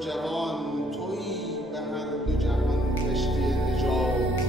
جوان تویی به هر دو جهان کشتی نجات.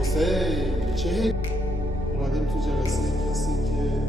حسین چه اومدیم تو جلسه کسی که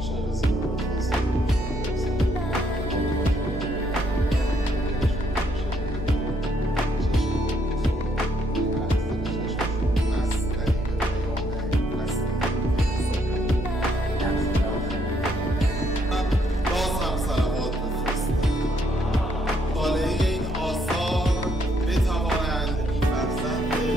شب زیارت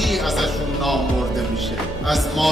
مردی ازشون نام برده میشه. از ما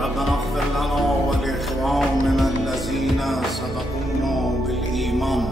ربنا اغفر لنا ولإخواننا الذين سبقونا بالإيمان.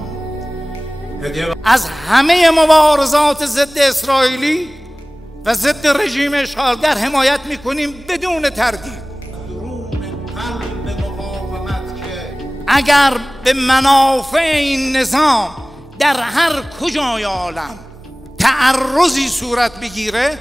هدیه از همه مبارزات ضد اسرائیلی و ضد رژیم اشغالگر حمایت می‌کنیم بدون تردید. اگر به منافع این نظام در هر کجای عالم تعرضی صورت بگیره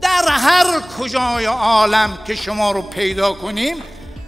در هر کجای عالم که شما رو پیدا کنیم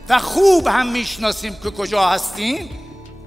و خوب هم می‌شناسیم که کجا هستیم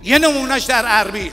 یه نمونش در اربیل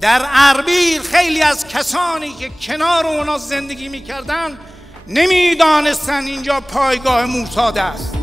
در اربیل خیلی از کسانی که کنار اونا زندگی می‌کردن نمی‌دانستن اینجا پایگاه موساد است.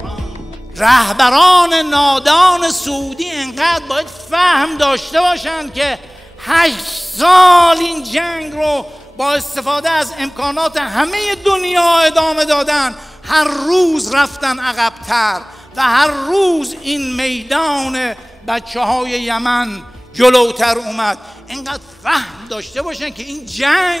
رهبران نادان سعودی انقدر باید فهم داشته باشند که هشت سال این جنگ رو با استفاده از امکانات همه دنیا ادامه دادن. هر روز رفتن عقبتر و هر روز این میدان بچه های یمن جلوتر اومد. اینقدر فهم داشته باشن که این جنگ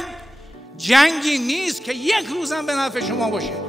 جنگی نیست که یک روزم به نفع شما باشه.